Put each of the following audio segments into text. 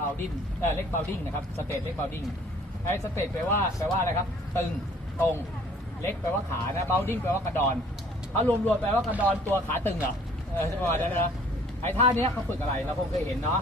บาวดิ้งเออเล็กบาวดิ้งนะครับสเตทเล็กบาวดิ้งไอ้สเตทแปลว่าแปลว่าอะไรครับ ตึงตรงเล็กแปลว่าขานะบาวดิ้งแปลว่ากระดอนถ้ารวมๆแปลว่ากระดอนตัวขาตึงเหรอเออใช่ประมาณนั้นนะไอ้ท่าเนี้ยเขาฝึกอะไรเราคงเคยเห็นเนาะ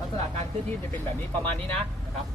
ลักษณะการเคลื่อนที่จะเป็นแบบนี้ประมาณนี้นะนะครับ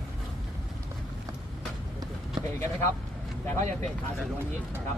เคยเห็นกันไหมครับ แต่ก็ยังเตะขาใส่ลงนี้นะครับ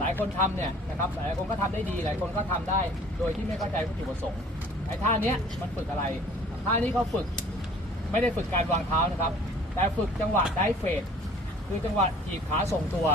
หลายคนทำเนี่ยนะครับหลายคนก็ทำได้ดี หลายคนก็ทำได้ โดยที่ไม่เข้าใจวัตถุประสงค์ไอ้ท่าเนี้ยมันฝึกอะไร ท่านี้เขาฝึก ไม่ได้ฝึกการวางเท้านะครับ แต่ฝึกจังหวะไดเฟดคือจังหวะจีบขาส่งตัว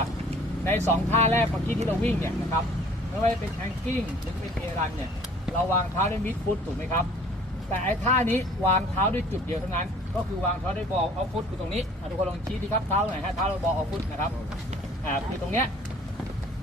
ในสองท่าแรกเมื่อกี้ที่เราวิ่งเนี่ยนะครับไม่ว่าจะเป็นแองกิ้งหรือเป็นเอรันเนี่ยเราวางเท้าด้วยมิดฟุตถูกไหมครับ แต่ไอ้ท่านี้วางเท้าด้วยจุดเดียวเท่านั้น ก็คือวางเท้าด้วยบอลเอาฟุตคือตรงนี้ทุกคนลองชี้ดีครับเท้าไหนฮะเท้าเราบอลเอาฟุตนะครับอ่าคือตรงเนี้ย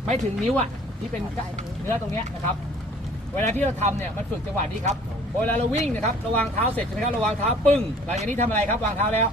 ไม่ถึงนิ้วอะที่เป็นเนื้อตรงเนี้ยนะครับ เวลาที่เราทำเนี่ยมันฝึกจังหวะนี้ครับเวลาเราวิ่งนะครับระวางเท้าเสร็จใช่ไหมครับระวางเท้าปึ้งหลังจากนี้ทำอะไรครับวางเท้าแล้ว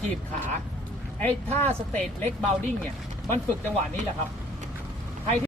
ขีบขาไอ้ท่าสเตทเล็กบาวดิ้งเนี่ยมันฝึกจังหวะนี้แหละครับ